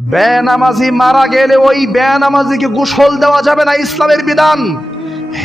বেনামাজি মারা গেলে ওই বেনামাজিকে গোসল দেওয়া যাবে না ইসলামের বিধান।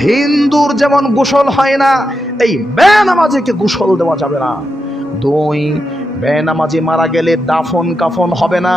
হিন্দুর যেমন গোসল হয় না, এই বেনামাজিকে গোসল দেওয়া যাবে না। দুই বেনামাজি মারা গেলে দাফন কাফন হবে না।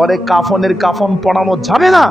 ওরে কাফনের কাফন পড়ানো যাবে না।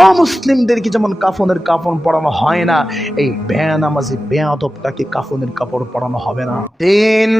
অমুসলিমদেরকে যেমন কাফনের কাফন পড়ানো হয় না, এই বেনামাজি বেয়াদবটাকে কাফনের কাপড় পড়ানো হবে না। তিন,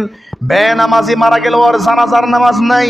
বেনামাজি মারা গেলে ওর জানাজার নামাজ নাই।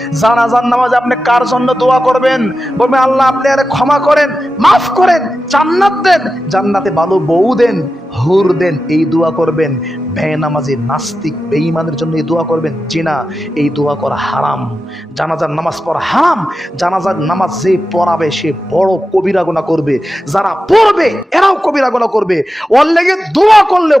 জানাজার নামাজ আপনি কার জন্য দোয়া করবেন? বলবেন আল্লাহ, আপনি আরে ক্ষমা করেন, মাফ করেন, জান্নাত দেন, জান্নাতে ভালো বউ দেন, হুর দেন, এই দোয়া করবেন। বেনামাজি নাস্তিক বেঈমানের জন্য এই দোয়া করবেন। জিনা এই দোয়া করা হারাম। জানাজার নামাজ পড়া হারাম। জানাজার নামাজ যে পড়াবে, সে বড় কবিরা গুনাহ করবে। যারা পড়বে, এরাও কবিরা গুনাহ করবে। ওর লেগে দোয়া করলেও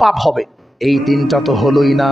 পাপ হবে। এই তিনটা তো হলোই না।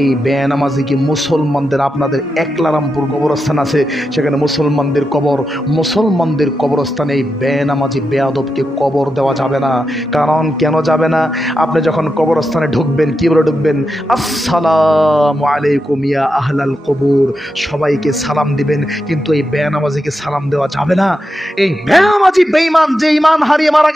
এই বেনামাজি কি মুসলমানদের আপনাদের একলারামপুর কবরস্থান আছে? সেখানে মুসলমানদের কবর, মুসলমানদের কবরস্থানে এই বেনামাজি বেয়াদবকে কবর দেওয়া যাবে না। কারণ কেন যাবে না? আপনি যখন কবরস্থানে ঢুকবেন বলে ঢুকবেন? আসসালাম আলাইকুম ইয়া আহলাল কবুর। সবাইকে সালাম দিবেন, কিন্তু এই বেনামাজিকে সালাম দেওয়া যাবে না। এই বেনামাজি বেঈমান, যে ইমান হারিয়ে মারা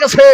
গেছে,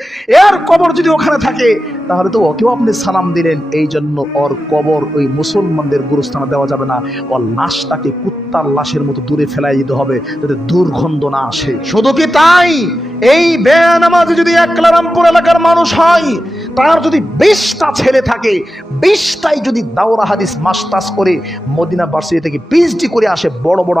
এর কবর যদি ওখানে থাকে, তাহলে তো ওকেও আপনি সালাম দিলেন। এই জন্য ওর কবর ওই মুসলমানদের গুরুস্থানে দেওয়া যাবে না। ওর লাশটাকে কুত্তার লাশের মতো দূরে ফেলাই দিতে হবে যাতে দুর্গন্ধ না আসে। শুধু কি তাই? এই বেনামাজি যদি একলারামপুর এলাকার মানুষ হয় তার যদি বিশটা ছেলে থাকে, বিশটাই যদি দাওরা হাদিস মাস্টার্স করে মদিনা ভার্সিটি থেকে পিএইচডি করে আসে বড় বড়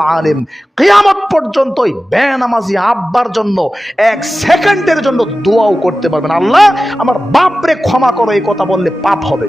আলেম, কিয়ামত পর্যন্ত ওই বেনামাজি আব্বার জন্য এক সেকেন্ডের জন্য দোয়াও করতে পারবেন। আল্লাহ, আমার বাপরে ক্ষমা করো, এই কথা বললে পাপ হবে।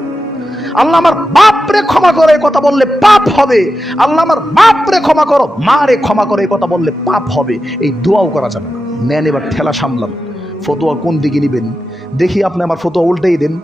আল্লাহ, আমার বাপরে ক্ষমা করে, এই কথা বললে পাপ হবে। আল্লাহ, আমার বাপরে ক্ষমা করো, মারে ক্ষমা করে, এই কথা বললে পাপ হবে। এই দোয়াও করা যাবে না। নেন এবার ঠেলা সামলান। ফতোয়া কোন দিকে নিবেন? দেখি আপনি আমার ফতোয়া উল্টেই দেন।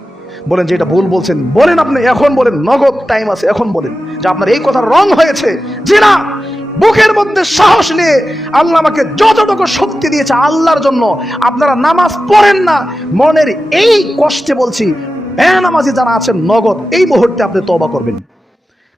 বলেন যে এটা ভুল বলছেন। বলেন আপনি, এখন বলেন, নগদ টাইম আছে, এখন বলেন। যে আপনার এই কথা রং হয়েছে, যে না, বুকের মধ্যে সাহস নিয়ে আল্লাহ আমাকে যতটুকু শক্তি দিয়েছে আল্লাহর জন্য, আপনারা নামাজ পড়েন না। মনের এই কষ্টে বলছি হ্যাঁ বেনামাজি যারা আছেন, নগদ, এই মুহূর্তে আপনি তবা করবেন।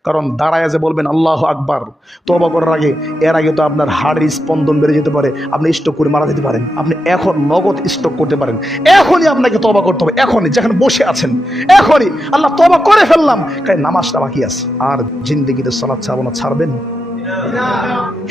কারণ দাঁড়ায় যে বলবেন, আল্লাহ আকবার। তবা করার আগে, এর আগে তো আপনার হাড়ের স্পন্দন বেড়ে যেতে পারে, আপনি স্টক করে মারা যেতে পারেন। আপনি এখন নগদ স্টক করতে পারেন। এখনই আপনাকে তবা করতে হবে, এখনই, যেখানে বসে আছেন, এখনই। আল্লাহ তবা করে ফেললাম, কারণ নামাজটা বাকি আছে। আর জিন্দিগিতে সালাদ ছাড়বেন?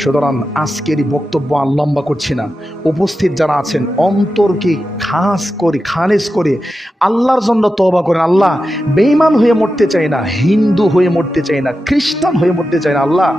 সুতরাং আজকের বক্তব্য আর লম্বা করছি না। উপস্থিত যারা আছেন, অন্তরকে খাস করে, খালেজ করে, আল্লাহর জন্য তবা করেন। আল্লাহ বেইমান হয়ে মরতে চাই না, হিন্দু হয়ে মরতে চাই না, খ্রিস্টান হয়ে মরতে চাই না, আল্লাহ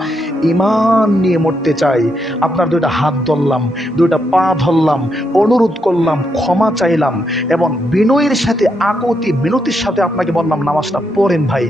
ইমান নিয়ে মরতে চাই আপনার দুইটা হাত ধরলাম, দুইটা পা ধরলাম, অনুরোধ করলাম, ক্ষমা চাইলাম এবং বিনয়ের সাথে, আকতি, বিনতির সাথে আপনাকে বললাম, নামাজটা পড়েন ভাই।